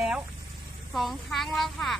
แล้วสองครั้งแล้วค่ะ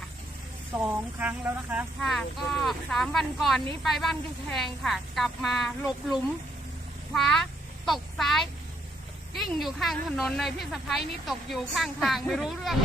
สองครั้งแล้วนะคะ ค่ะ ก็สามวันก่อนนี้ไปบ้านจุแทงค่ะ กลับมาหลบหลุมคว้าตกซ้ายกิ้งอยู่ข้างถนนเลยพี่สะพ้ายนี่ตกอยู่ข้างทางไม่รู้เรื่อง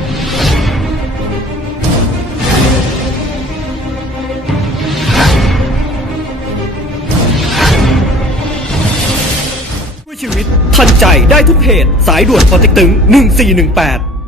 ช่วยชีวิตทันใจได้ทุกเหตุสายด่วนปอเต็กตึง 1418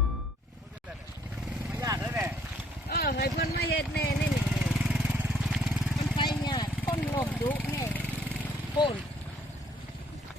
เออให้เพิ่นมาเฮ็ดแน่นี่นี่มันไปเนี่ยคนลมดุแน่โคน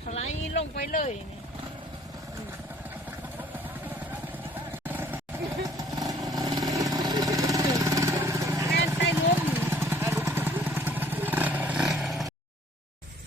ถลายลงไปเลยนี่แม่นไปงม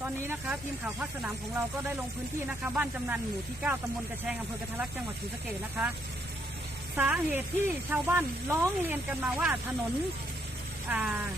ตอนนี้นะคะทีมข่าวภาคสนามของเราก็ได้ลงพื้นที่นะคะ บ้านจำนันหมู่ที่ 9ตำบลกระแชงอำเภอกระทะลักจังหวัดศรีสะเกษนะคะ สาเหตุที่ชาวบ้านร้องเรียนกันมาว่าถนน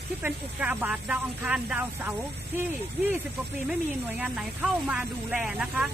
ที่เป็นอุกกาบาตดาวอังคารดาวเสาร์ที่ 20 กว่าปีไม่มีหน่วยงานไหนเข้ามาดูแลนะคะ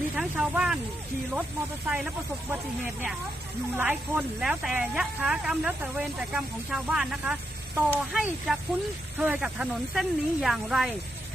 มีทั้งชาวบ้านขี่รถมอเตอร์ไซค์และประสบอุบัติเหตุเนี่ยอยู่หลายคนแล้วแต่ยะถากรรมแล้วแต่เวรแต่กรรมของชาวบ้านนะคะ ต่อให้จะคุ้นเคยกับถนนเส้นนี้อย่างไร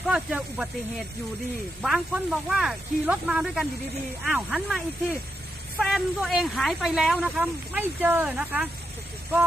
ก็เจออุบัติเหตุอยู่ดี บางคนบอกว่าขี่รถมาด้วยกันอยู่ดีๆอ้าวหันมาอีกที แฟนตัวเองหายไปแล้วนะคะ ไม่เจอนะคะ ก็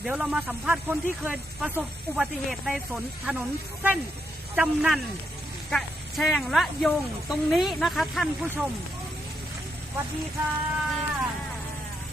เดี๋ยวเรามาสัมภาษณ์คนที่เคยประสบอุบัติเหตุในสนถนนเส้นจำนันกระแชงและยงตรงนี้นะคะ ท่านผู้ชมสวัสดีค่ะ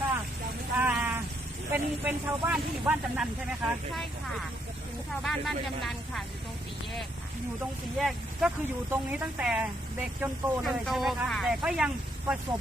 ค่ะอ่าเป็นเป็นชาวบ้านที่อยู่บ้านจำนันใช่ไหมคะใช่ค่ะถึงชาวบ้านบ้านจำนันค่ะ อยู่ตรงสี่แยกค่ะ อยู่ตรงสี่แยกก็คืออยู่ตรงนี้ตั้งแต่เด็กจนโตเลยจนโตใช่ไหมคะค่ะ แต่ก็ยังประสบ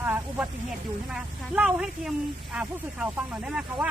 อ่าอุบัติเหตุอยู่ใช่ไหมคะใช่เล่าให้ทีมอ่าผู้สื่อข่าวฟังหน่อยได้ไหมคะว่า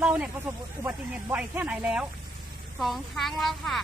เราเนี่ยประสบอุบัติเหตุบ่อยแค่ไหนแล้วสองครั้งแล้วค่ะ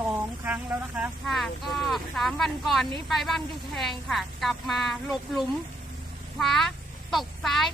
สองครั้งแล้วนะคะ ค่ะ ก็สามวันก่อนนี้ไปบ้านจุแทงค่ะ กลับมาหลบหลุมคว้าตกซ้าย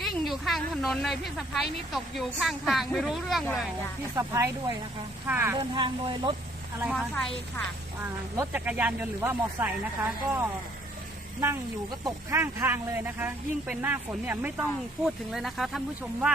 กิ้งอยู่ข้างถนนเลยพี่สะพ้ายนี่ตกอยู่ข้างทางไม่รู้เรื่องเลย พี่สะพ้ายด้วยนะคะค่ะ เดินทางโดยรถอะไรมอคะไซค์ค่ะอ่ารถจักรยานยนต์หรือว่ามอไซค์นะคะ ก็ นั่งอยู่ก็ตกข้างทางเลยนะคะ ยิ่งเป็นหน้าฝนเนี่ยไม่ต้องพูดถึงเลยนะคะ ท่านผู้ชมว่า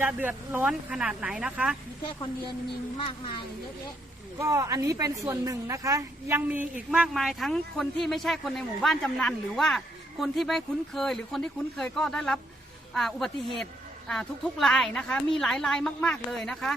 จะเดือดร้อนขนาดไหนนะคะ มีแค่คนเดียวมีมากมายเยอะแยะก็อันนี้เป็นส่วนหนึ่งนะคะ ยังมีอีกมากมายทั้งคนที่ไม่ใช่คนในหมู่บ้านจำนัน หรือว่าคนที่ไม่คุ้นเคย หรือคนที่คุ้นเคยก็ได้รับอ่าอุบัติเหตุอ่าทุกๆรายนะคะ มีหลายรายมาก ๆเลยนะคะ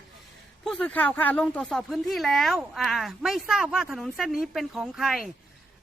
ผู้สื่อข่าวค่ะลงตรวจสอบพื้นที่แล้วอ่าไม่ทราบว่าถนนเส้นนี้เป็นของใคร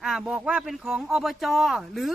อาบอกว่าเป็นของอบจหรือ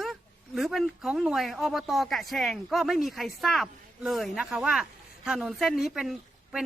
หรือเป็นของหน่วยอบตกะแชงก็ไม่มีใครทราบเลยนะคะว่าถนนเส้นนี้เป็นเป็น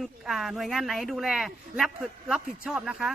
หน่วยงานไหนดูแลและรับรับผิดชอบนะคะ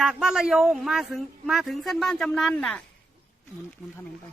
จากบ้านระโยงมาถึงมาถึงเส้นบ้านจำนันน่ะหมุนหมุนถนนไป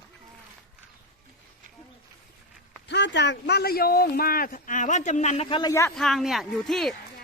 ถ้าจากบ้านระโยงมาอ่าบ้านจำนันนะคะ ระยะทางเนี่ยอยู่ที่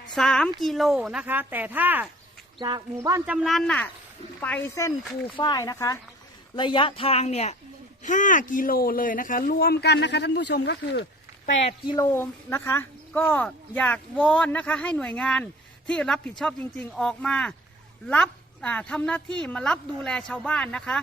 3 กิโลนะคะ แต่ถ้าจากหมู่บ้านจำนันน่ะ ไปเส้นภูฝ้ายนะคะ ระยะทางเนี่ย5กิโลเลยนะคะ รวมกันนะคะท่านผู้ชมก็คือ 8 กิโลนะคะ ก็อยากวอนนะคะให้หน่วยงานที่รับผิดชอบจริง ๆ ออกมา รับทำหน้าที่มารับดูแลชาวบ้านนะคะ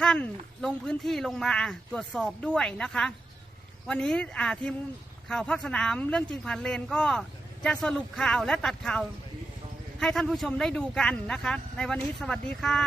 ท่านลงพื้นที่ลงมาตรวจสอบด้วยนะคะ วันนี้ทีมข่าวภาคสนามเรื่องจริงผ่านเลนก็จะสรุปข่าวและตัดข่าว ให้ท่านผู้ชมได้ดูกันนะคะ ในวันนี้สวัสดีค่ะ